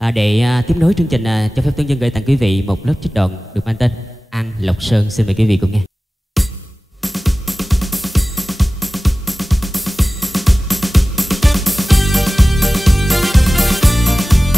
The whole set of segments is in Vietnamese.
À, để à, tiếp nối chương trình à, cho phép tuấn dân gửi tặng quý vị một lớp trích đoạn được mang tên An Lộc Sơn xin mời quý vị cùng nghe.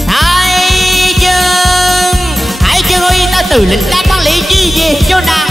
Thái Chương Thái Chương ơi ta từ lĩnh đá mang lý chi về cho nàng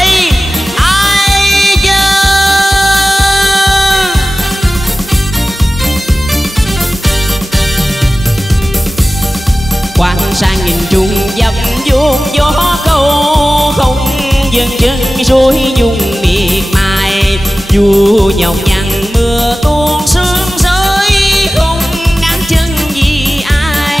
Quan sang nhìn chung dập vuông, gió câu không dừng chân suối dung miệt mài. Dù nhọc nhằn mưa tuôn sương rơi, không ngăn chân vì ai.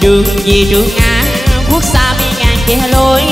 Đường vì trường an quốc xa bi ngàn che lối,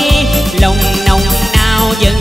lòng nồng nào dân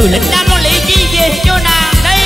từ lĩnh đá mang lý chi về cho nàng đây.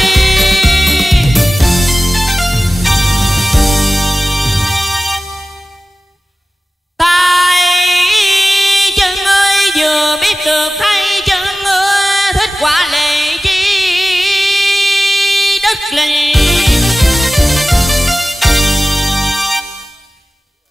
Tay chân ơi, vừa biết được thay chân ơi, thích quả lệ chi đất lệ.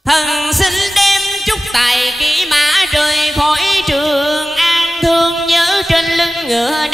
Thần xin đem chúc tài kỹ mã rời khỏi trường an thương nhớ trên lưng ngựa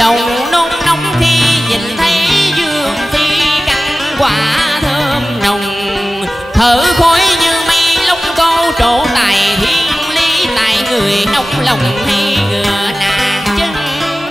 lầu nôn nóng khi nhìn thấy dương phi cắn quả thơm nồng. Thở khói như mây lông câu trổ tài thiên lý, tài người nóng lòng hay ngựa nàng chân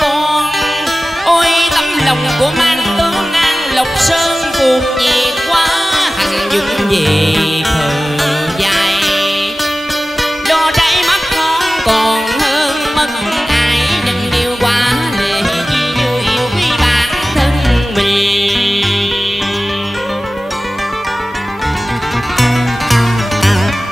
con. Ôi tâm lòng của mang tướng an, lộc sơn cuộc nhiệt quá hành dũng về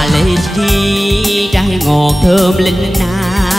quả lễ chi trái ngọt thơm linh na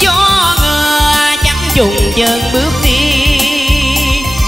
gió ngờ chẳng trùng chân bước đi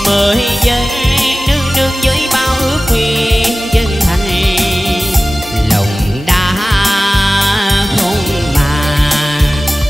mời dân nương nương với bao ước nguyện chân thành lòng đã không mà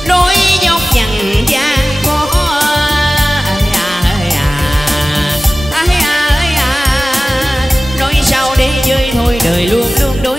nối dốc nhằn gian có ai ai à ai ai à nói sao để chơi thôi đời luôn luôn đối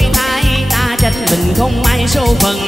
không ai số phận.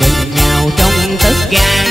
Bên nhau trong tất gan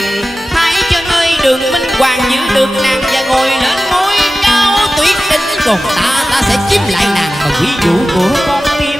thái chân ơi đường minh hoàng giữ được nàng và ngồi lên ngôi cao. Tuyết đỉnh còn ta ta sẽ chiếm lại nàng và quý vũ của con tim.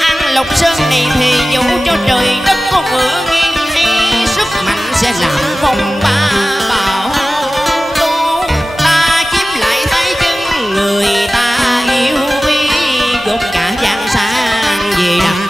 Ăn lộc sơn này thì dẫu cho trời đất có ngựa nghiêng hay sức mạnh sẽ làm phong ba bảo tố. Ta chiếm lại thái chân người ta yêu quý gồm cả giang sang về đằng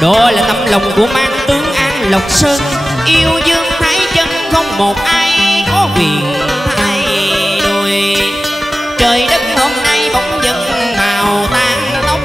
đó là tấm lòng của mang tướng an lộc sơn. Yêu dương thái chân không một ai có quyền thay đổi. Trời đất hôm nay bỗng dưng màu tan tóc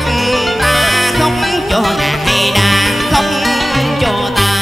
ta không cho nàng hay đàn, không cho ta.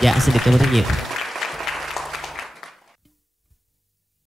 Dạ xin được cảm ơn rất nhiều.